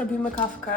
Robimy kawkę.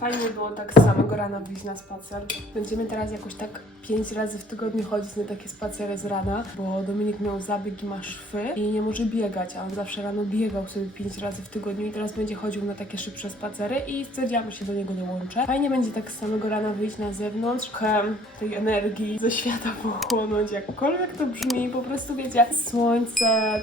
Fajnie było tak z samego rana wyjść na spacer. Będziemy teraz jakoś tak pięć razy w tygodniu chodzić na takie spacery z rana, bo Dominik miał zabieg i ma szwy i nie może biegać, a on zawsze rano biegał sobie pięć razy w tygodniu i teraz będzie chodził na takie szybsze spacery i stwierdziłam, że się do niego dołączę. Fajnie będzie tak z samego rana wyjść na zewnątrz, trochę tej energii ze świata pochłonąć, jakkolwiek to brzmi, po prostu wiecie, słońce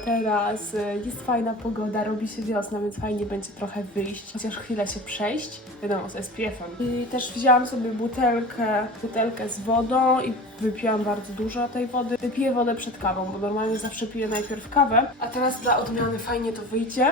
teraz, y, jest fajna pogoda, robi się wiosna, więc fajnie będzie trochę wyjść, chociaż chwilę się przejść, wiadomo, z SPF-em. I też wzięłam sobie butelkę, butelkę z wodą i wypiłam bardzo dużo tej wody. Wypiję wodę przed kawą, bo normalnie zawsze piję najpierw kawę, a teraz dla odmiany fajnie to wyjdzie.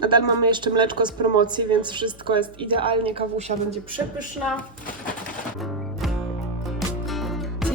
Nadal mamy jeszcze mleczko z promocji, więc wszystko jest idealnie, kawusia będzie przepyszna.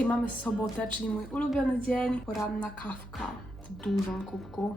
Mamy sobotę, czyli mój ulubiony dzień. Poranna kawka w dużym kubku.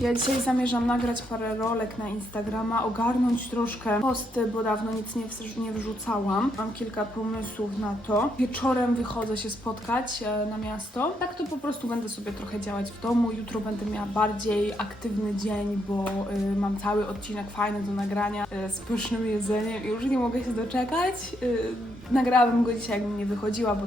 Ja dzisiaj zamierzam nagrać parę rolek na Instagrama, ogarnąć troszkę posty, bo dawno nic nie, nie wrzucałam. Mam kilka pomysłów na to. Wieczorem wychodzę się spotkać e, na miasto. Tak to po prostu będę sobie trochę działać w domu. Jutro będę miała bardziej aktywny dzień, bo y, mam cały odcinek fajny do nagrania y, z pysznym jedzeniem i już nie mogę się doczekać. Y, nagrałabym go dzisiaj, jakbym nie wychodziła, bo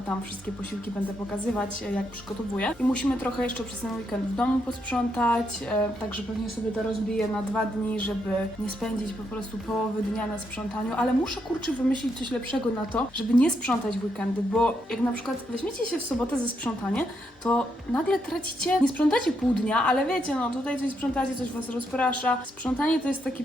tam wszystkie posiłki będę pokazywać, e, jak przygotowuję. I musimy trochę jeszcze przez ten weekend w domu posprzątać, e, także pewnie sobie to rozbiję na dwa dni, żeby nie spędzić po prostu połowy dnia na sprzątaniu, ale muszę kurczę wymyślić coś lepszego na to, żeby nie sprzątać w weekendy, bo jak na przykład weźmiecie się w sobotę ze sprzątanie, to nagle tracicie, nie sprzątacie pół dnia, ale wiecie, no tutaj coś sprzątacie, coś was rozprasza. Sprzątanie to jest taki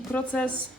proces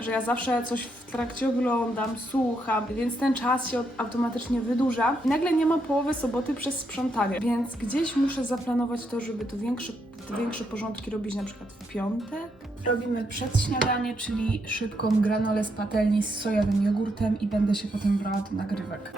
że ja zawsze coś w trakcie oglądam, słucham, więc ten czas się automatycznie wydłuża i nagle nie ma połowy soboty przez sprzątanie, więc gdzieś muszę zaplanować to, żeby to większe, te większe porządki robić na przykład w piątek. Robimy przedśniadanie, czyli szybką granolę z patelni z sojowym jogurtem i będę się potem brała do nagrywek.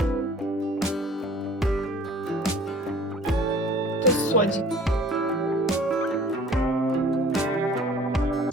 To jest słodzik.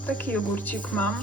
Taki jogurcik mam.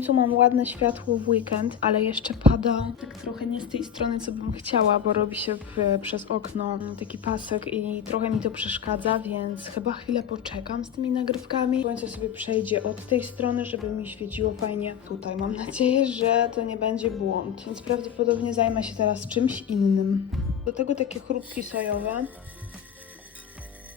Końcu mam ładne światło w weekend, ale jeszcze pada tak trochę nie z tej strony, co bym chciała, bo robi się w, przez okno taki pasek i trochę mi to przeszkadza, więc chyba chwilę poczekam z tymi nagrywkami. Słońce sobie przejdzie od tej strony, żeby mi świeciło fajnie tutaj. Mam nadzieję, że to nie będzie błąd, więc prawdopodobnie zajmę się teraz czymś innym. Do tego takie chrupki sojowe.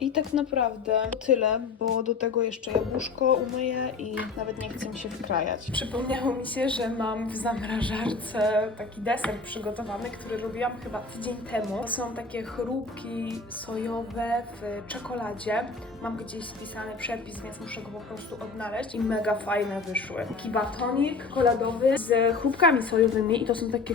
I tak naprawdę tyle, bo do tego jeszcze jabłuszko umyję i nawet nie chcę mi się wkrajać. Przypomniało mi się, że mam w zamrażarce taki deser przygotowany, który robiłam chyba tydzień temu. To są takie chrupki sojowe w czekoladzie. Mam gdzieś spisany przepis, więc muszę go po prostu odnaleźć i mega fajne wyszły. Taki batonik czekoladowy z chrupkami sojowymi i to są takie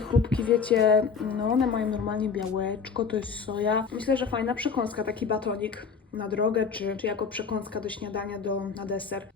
chrupki, wiecie, no one mają normalnie białeczko, to jest soja. Myślę, że fajna przekąska, taki batonik na drogę, czy, czy jako przekąska do śniadania, do, na deser.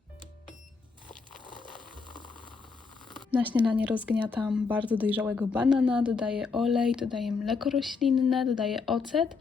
Na śniadanie rozgniatam bardzo dojrzałego banana, dodaję olej, dodaję mleko roślinne, dodaję ocet,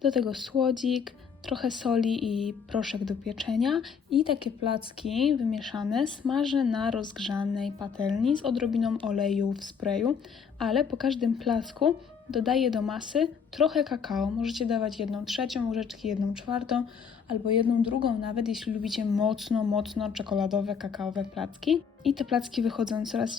do tego słodzik, trochę soli i proszek do pieczenia i takie placki wymieszane smażę na rozgrzanej patelni z odrobiną oleju w sprayu, ale po każdym placku dodaję do masy trochę kakao. Możecie dawać jedną trzecią łyżeczki, jedną czwartą albo jedną drugą nawet, jeśli lubicie mocno, mocno czekoladowe, kakaowe placki. I te placki wychodzą coraz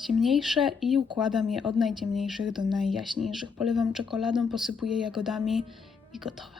ciemniejsze i układam je od najciemniejszych do najjaśniejszych. Polewam czekoladą, posypuję jagodami i gotowe.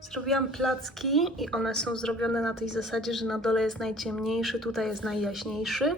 Zrobiłam placki i one są zrobione na tej zasadzie, że na dole jest najciemniejszy, tutaj jest najjaśniejszy.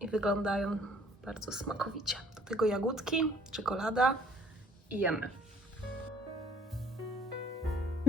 I wyglądają bardzo smakowicie. Tego jagódki, czekolada i jemy.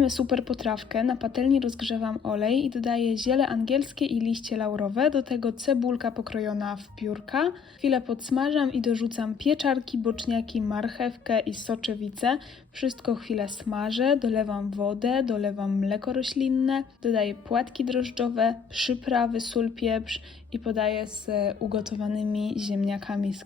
Super potrawkę. Na patelni rozgrzewam olej i dodaję ziele angielskie i liście laurowe. Do tego cebulka pokrojona w piórka. Chwilę podsmażam i dorzucam pieczarki, boczniaki, marchewkę i soczewicę. Wszystko chwilę smażę, dolewam wodę, dolewam mleko roślinne, dodaję płatki drożdżowe, przyprawy, sól, pieprz i podaję z ugotowanymi ziemniakami z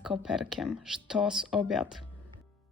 koperkiem. Sztos obiad.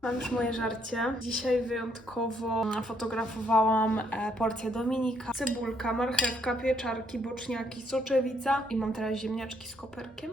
Mam już moje żarcie. Dzisiaj wyjątkowo fotografowałam e, porcję Dominika. Cebulka, marchewka, pieczarki, boczniaki, soczewica i mam teraz ziemniaczki z koperkiem.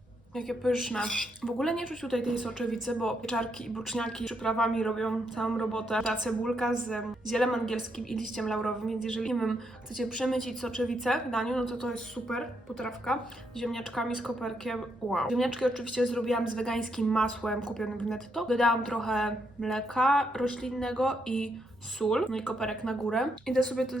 Jakie pyszne. W ogóle nie czuć tutaj tej soczewicy, bo pieczarki i boczniaki przyprawami robią całą robotę. Ta cebulka z em, zielem angielskim i liściem laurowym, więc jeżeli, nie wiem, chcecie przemycić soczewicę w daniu, no to to jest super potrawka. Z ziemniaczkami, z koperkiem, wow. Ziemniaczki oczywiście zrobiłam z wegańskim masłem kupionym w netto. Dodałam trochę mleka roślinnego i sól, no i koperek na górę. Idę sobie to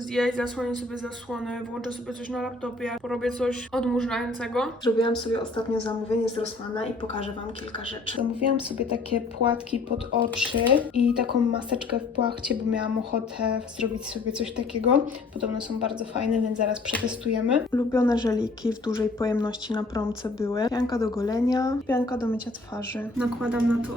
zjeść, zasłonię sobie zasłony, włączę sobie coś na laptopie, porobię coś odmurzającego. Zrobiłam sobie ostatnio zamówienie z Rossmana i pokażę Wam kilka rzeczy. Zamówiłam sobie takie płatki pod oczy i taką maseczkę w płachcie, bo miałam ochotę zrobić sobie coś takiego. Podobno są bardzo fajne, więc zaraz przetestujemy. Ulubione żeliki w dużej pojemności na promce były. Pianka do golenia, pianka do mycia twarzy. Nakładam na to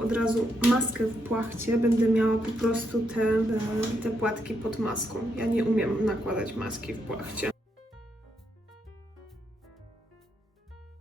od razu maskę w płachcie. Będę miała po prostu te, te płatki pod maską. Ja nie umiem nakładać maski w płachcie.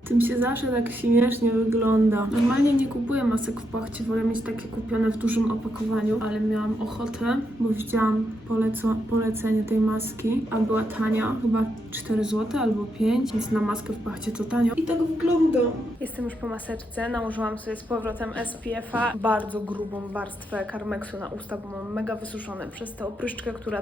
Tym się zawsze tak śmiesznie wygląda. Normalnie nie kupuję masek w płachcie, wolę mieć takie kupione w dużym opakowaniu, ale miałam ochotę, bo widziałam poleco, polecenie tej maski, a była tania, chyba 4 zł albo 5, więc na maskę w płachcie to tanio. I tak wygląda. Jestem już po maseczce, nałożyłam sobie z powrotem SPF-a, bardzo grubą warstwę karmeksu na usta, bo mam mega wysuszone przez tę opryszczkę, która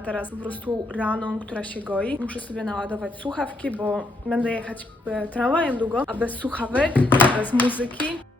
teraz po prostu raną, która się goi. Muszę sobie naładować słuchawki, bo będę jechać e, tramwajem długo, a bez słuchawek, bez muzyki.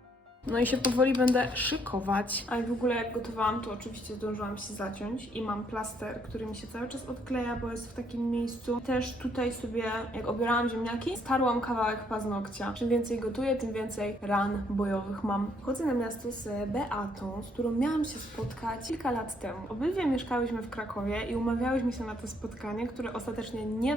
No i się powoli będę szykować. Ale w ogóle jak gotowałam, to oczywiście zdążyłam się zaciąć i mam plaster, który mi się cały czas odkleja, bo jest w takim miejscu. Też tutaj sobie, jak obierałam ziemniaki, starłam kawałek paznokcia. Czym więcej gotuję, tym więcej ran bojowych mam. Chodzę na miasto z Beatą, z którą miałam się spotkać kilka lat temu. Obydwie mieszkałyśmy w Krakowie i umawiałyśmy się na to spotkanie, które ostatecznie nie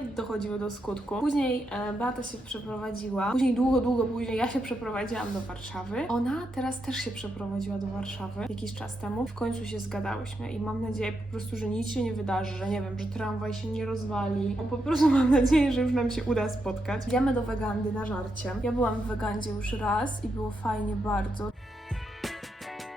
dochodziło do skutku. Później e, Beata się przeprowadziła. Później długo, długo później ja się przeprowadziłam do Warszawy. Ona teraz też się przeprowadziła do Warszawy jakiś czas temu. W końcu się zgadałyśmy i mam nadzieję po prostu, że nic się nie wydarzy, że nie wiem, że tramwaj się nie rozwali. Bo po prostu mam nadzieję, że już nam się uda spotkać. Idziemy do Wegandy na żarcie. Ja byłam w Wegandzie już raz i było fajnie bardzo.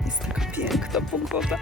Jest taka piękna pogoda.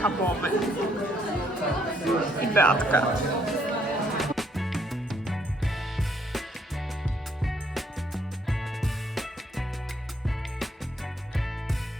Schabowy. I Beatka.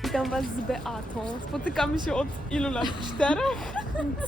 Witam Was z Beatą. Spotykamy się od ilu lat? Czterech?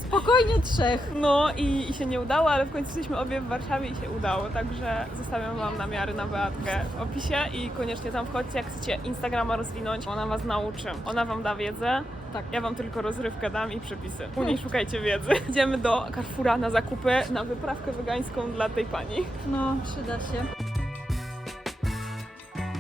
Spokojnie trzech. No i, i się nie udało, ale w końcu jesteśmy obie w Warszawie i się udało, także zostawiam Wam namiary na Beatkę w opisie i koniecznie tam wchodźcie, jak chcecie Instagrama rozwinąć, ona Was nauczy. Ona Wam da wiedzę, Tak. ja Wam tylko rozrywkę dam i przepisy. U niej szukajcie wiedzy. Idziemy do Carrefoura na zakupy, na wyprawkę wegańską dla tej pani. No, przyda się.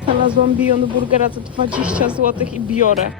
Znalazłam Beyond Burgera za 20 zł i biorę.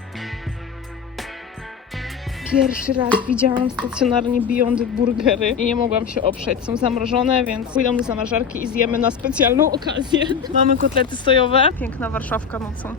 Pierwszy raz widziałam stacjonarnie Beyond Burgery i nie mogłam się oprzeć. Są zamrożone, więc pójdą do zamrażarki i zjemy na specjalną okazję. Mamy kotlety sojowe. Piękna Warszawka nocą.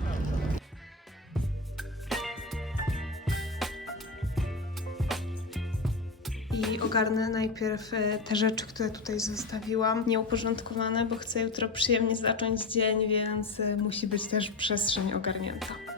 I ogarnę najpierw e, te rzeczy, które tutaj zostawiłam, nieuporządkowane, bo chcę jutro przyjemnie zacząć dzień, więc e, musi być też przestrzeń ogarnięta.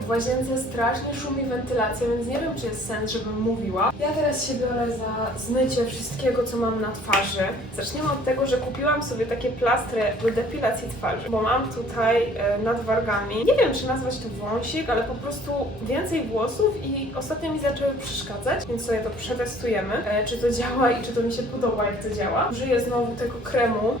W łazience strasznie szumi wentylacja, więc nie wiem, czy jest sens, żebym mówiła. Ja teraz się biorę za zmycie wszystkiego, co mam na twarzy. Zaczniemy od tego, że kupiłam sobie takie plastry do depilacji twarzy, bo mam tutaj e, nad wargami, nie wiem, czy nazwać to wąsik, ale po prostu więcej włosów i ostatnio mi zaczęły przeszkadzać, więc sobie to przetestujemy, e, czy to działa i czy to mi się podoba, jak to działa. Użyję znowu tego kremu.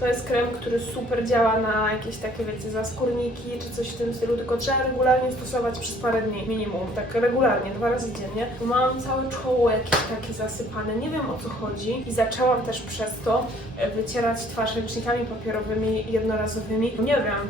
To jest krem, który super działa na jakieś takie, wiecie, zaskórniki czy coś w tym stylu, tylko trzeba regularnie stosować przez parę dni minimum, tak regularnie, dwa razy dziennie. Bo mam całe czoło jakieś takie zasypane, nie wiem o co chodzi i zaczęłam też przez to e, wycierać twarz ręcznikami papierowymi jednorazowymi. Nie wiem,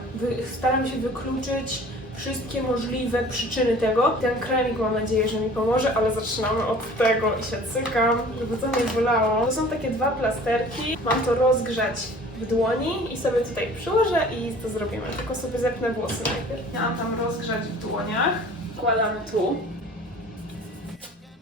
staram się wykluczyć wszystkie możliwe przyczyny tego. Ten kremik mam nadzieję, że mi pomoże, ale zaczynamy od tego i się cykam, żeby to nie bolało. To są takie dwa plasterki, mam to rozgrzać w dłoni i sobie tutaj przyłożę i to zrobimy. Tylko sobie zepnę włosy najpierw. Miałam tam rozgrzać w dłoniach. Wkładamy tu.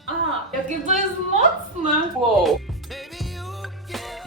A, jakie to jest mocne! Wow!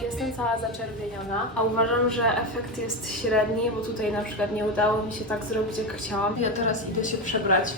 Jest jestem cała zaczerwieniona, a uważam, że efekt jest średni, bo tutaj na przykład nie udało mi się tak zrobić, jak chciałam. Ja teraz idę się przebrać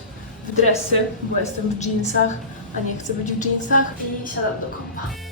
w dresy, bo jestem w jeansach, a nie chcę być w jeansach i siadam do know